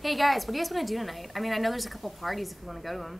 Hey guys, what do you guys want to do tonight? I mean, I know there's a couple parties if you want to go to them.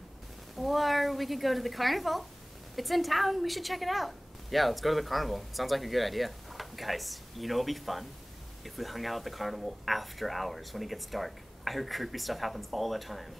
Or we could go to the carnival. It's in town. We should check it out. Yeah, let's go to the carnival. Sounds like a good idea. Guys, you know it'd be fun? If we hung out at the carnival after hours when it gets dark. I heard creepy stuff happens all the time.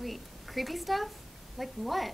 Wait, creepy stuff? Like what?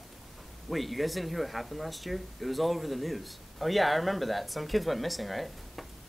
Wait, you guys didn't hear what happened last year? It was all over the news. Oh yeah, I remember that. Some kids went missing, right?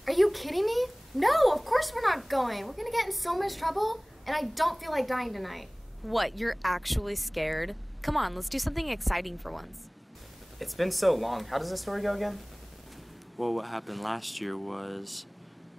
Are you kidding me? No, of course we're not going. We're gonna get in so much trouble, and I don't feel like dying tonight. What, you're actually scared? Come on, let's do something exciting for once. It's been so long. How does the story go again? Well, what happened last year was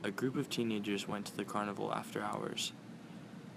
a group of teenagers went to the carnival after hours.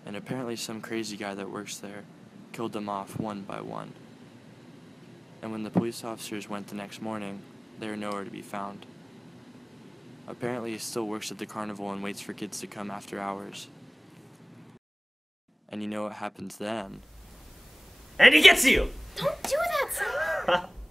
And apparently, some crazy guy that works there killed them off one by one. And when the police officers went the next morning, they were nowhere to be found. Apparently, he still works at the carnival and waits for kids to come after hours. And you know what happens then? And he gets you! Don't do that, Sam.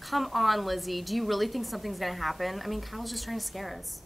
Come on, Lizzie. Do you really think something's gonna happen? I mean, Kyle's just trying to scare us.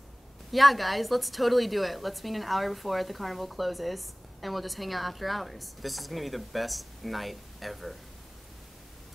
Yeah, guys, let's totally do it. Let's meet an hour before the carnival closes, and we'll just hang out after hours. This is gonna be the best night ever.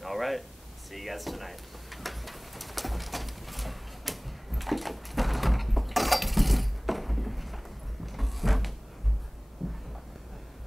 Alright, see you guys tonight.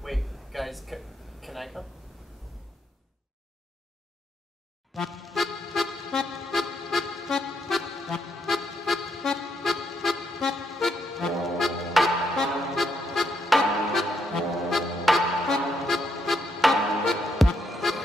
Wait, guys, can, can I come?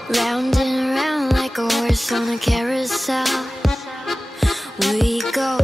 Round and around like a horse on a carousel. We go.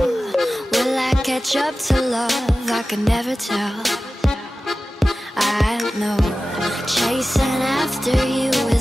Will I catch up to love? I can never tell.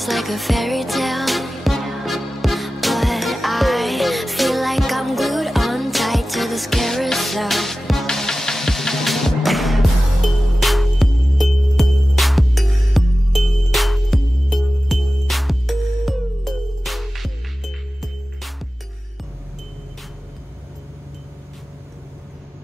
Like a fairy tale. But I feel like I'm glued on tight to this carousel.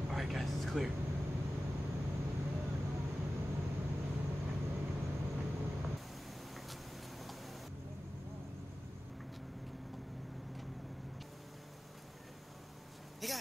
Alright, guys, it's clear.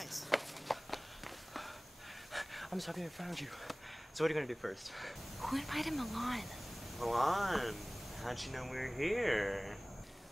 Guys! I'm so happy I found you. So what are you gonna do first? Who invited Milan? Milan, how'd you know we were here?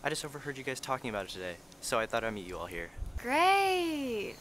I just overheard you guys talking about it today, so I thought I'd meet you all here. Great.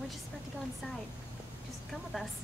We're just about to go inside. Just come with us.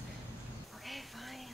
Okay, fine.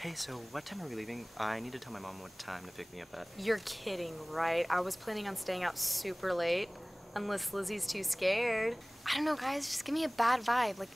Hey, so what time are we leaving? I need to tell my mom what time to pick me up at. You're kidding, right? I was planning on staying out super late. Unless Lizzie's too scared. I don't know, guys. Just give me a bad vibe. Like,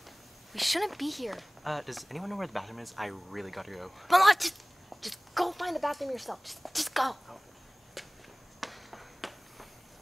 we shouldn't be here. Uh, does anyone know where the bathroom is? I really gotta go. Milan, just, just go find the bathroom yourself. Just, just go.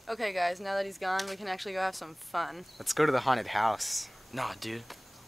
Okay, guys, now that he's gone, we can actually go have some fun. Let's go to the haunted house. Nah, dude.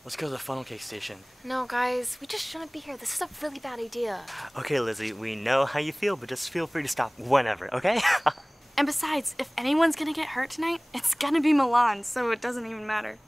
Let's go to the funnel cake station. No, guys, we just shouldn't be here. This is a really bad idea. Okay, Lizzie, we know how you feel, but just feel free to stop whenever, okay? And besides, if anyone's gonna get hurt tonight, it's gonna be Milan, so it doesn't even matter.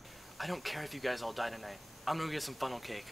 I don't care if you guys all die tonight. I'm gonna get some funnel cake.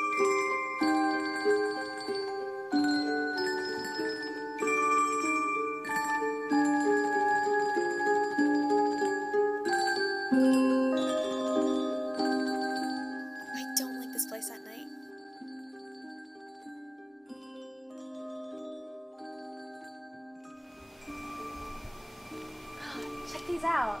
Check these out.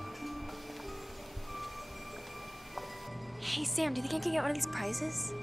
Hey, Sam, do you think I can get one of these prizes?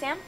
Sam?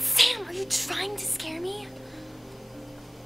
Sam, are you trying to scare me?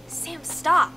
Sam, stop.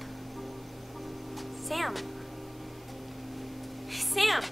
Sam. Sam.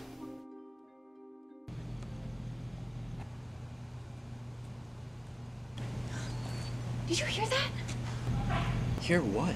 Did you hear that? Hear what?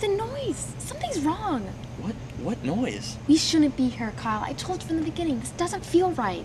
The noise. Something's wrong. What? What noise? We shouldn't be here, Kyle. I told you from the beginning. This doesn't feel right.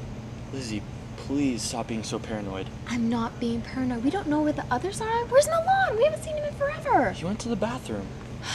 Lizzie, please stop being so paranoid. I'm not being paranoid. We don't know where the others are. Where's Milan? We haven't seen him in forever. He went to the bathroom.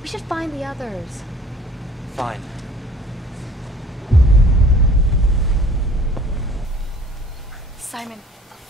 We should find the others. Fine. Simon,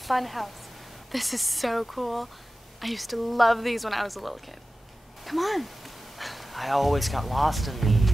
fun house. This is so cool. I used to love these when I was a little kid. Come on. I always got lost in these.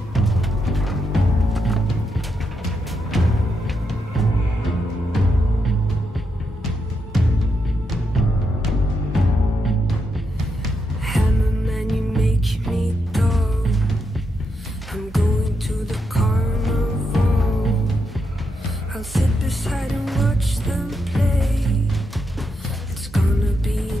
Be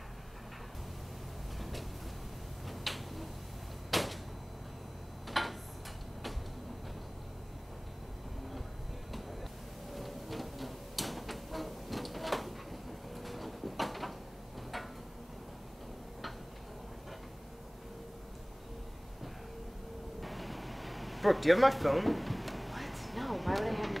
Brooke, do you have my phone? What? No, why would I have your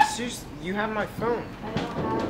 phone? Seriously, you have my phone. I don't have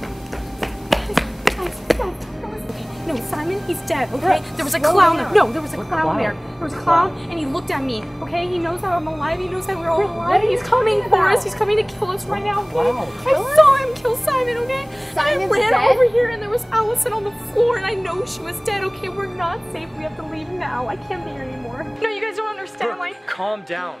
dead, okay? There was a clown there. No, there was a clown there. There was a clown, and he looked at me, okay? He knows that I'm alive. He knows that we're all alive. He's coming for us. He's coming to kill us right now, okay? I saw him kill Simon, okay? And I ran dead? over here, and there was Allison on the floor, and I know she was dead, okay? We're not safe. We have to leave now. I can't be here anymore. No, you guys don't understand. Like, Calm down.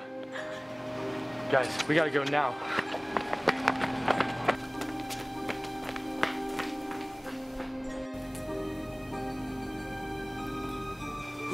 Guys, we gotta go now.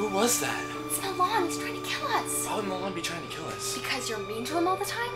Who was that? It's Milan. He's trying to kill us. Why would Milan be trying to kill us? Because you're mean to him all the time?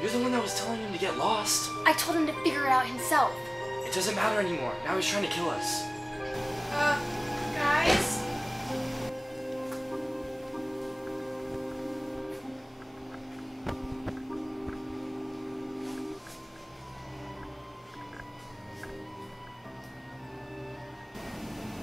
You're the one that was telling him to get lost. I told him to figure it out himself. It doesn't matter anymore. Now he's trying to kill us. Uh, guys?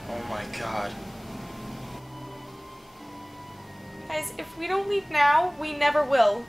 Oh my god. Guys, if we don't leave now, we never will.